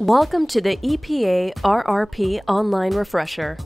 Welcome to the EPA RRP Online Refresher.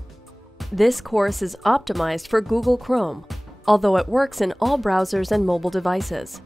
This course is optimized for Google Chrome, although it works in all browsers and mobile devices.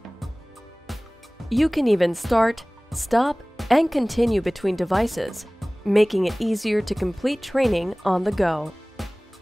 You can even start, stop, and continue between devices, making it easier to complete training on the go.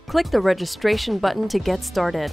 Click the registration button to get started.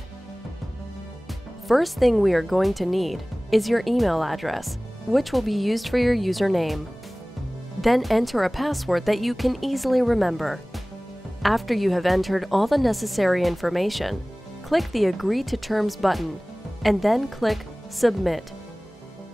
First thing we are going to need is your email address, which will be used for your username. Then enter a password that you can easily remember. After you have entered all the necessary information, click the Agree to Terms button and then click Submit.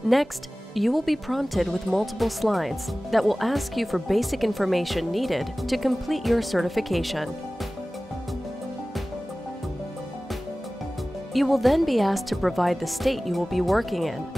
Next, you will be prompted with multiple slides that will ask you for basic information needed to complete your certification. You will then be asked to provide the state you will be working in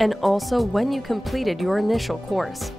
and also when you completed your initial course.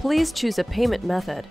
Please choose a payment method.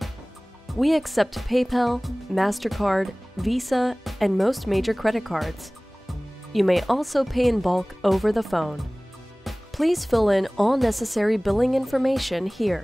We accept PayPal, MasterCard, Visa, and most major credit cards. You may also pay in bulk over the phone. Please fill in all necessary billing information here.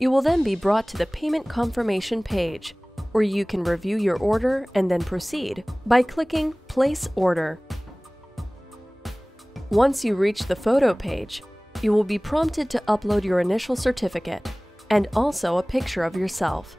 You will then be brought to the payment confirmation page, where you can review your order and then proceed by clicking Place Order. Once you reach the photo page, you will be prompted to upload your initial certificate and also a picture of yourself.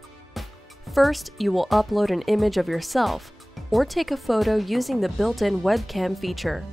First, you will upload an image of yourself or take a photo using the built-in webcam feature.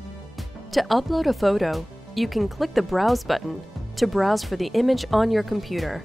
To upload a photo, you can click the Browse button to browse for the image on your computer.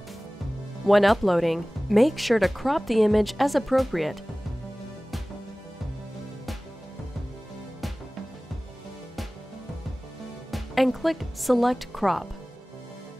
When uploading, make sure to crop the image as appropriate. And click Select Crop.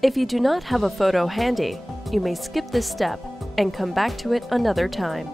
If you do not have a photo handy, you may skip this step and come back to it another time.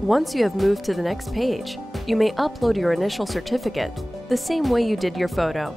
Once you have moved to the next page, you may upload your initial certificate the same way you did your photo.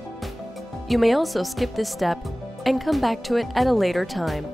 You may also skip this step and come back to it at a later time.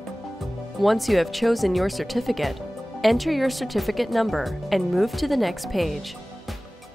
Once you have chosen your certificate, enter your certificate number and move to the next page.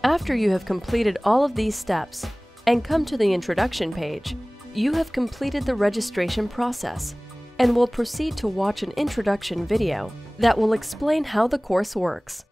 After you have completed all of these steps and come to the introduction page, you have completed the registration process and will proceed to watch an introduction video that will explain how the course works.